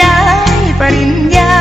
ได้ปริญญา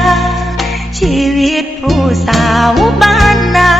ชีวิตผู้สาวบ้านนา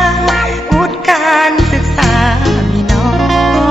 อุดการศึกษามีน้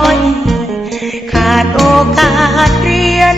อย ขาดโอกาสเรียน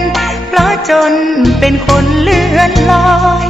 เพราะจนเป็นคนเลื่อนลอย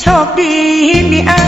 โชคดีมีอา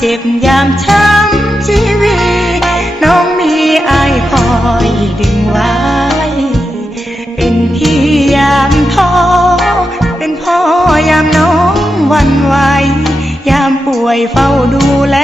เจ็บยามช้ำชีวิต น้องมีอายคอยดึงไว้ เป็นพี่ยามท้อเป็นพ่อยามน้องวันไหวยามป่วยเฝ้าดูแล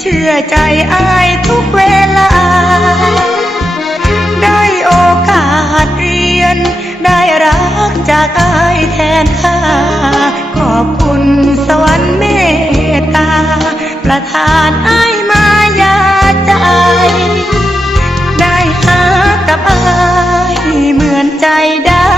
เชื่อใจอายทุกเวลา ได้โอกาสเรียน ได้รักจากอายแทนค่า ขอบคุณสวรรค์เมตตา ประทานอายมายาใจ ได้หากับอายเหมือนใจได้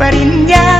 ปริญญา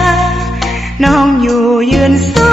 น้องอยู่ยืนสู้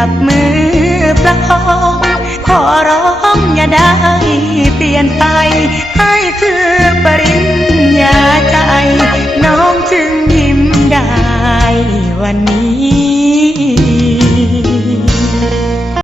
จับมือประคอง ขอร้องอย่าได้เปลี่ยนไป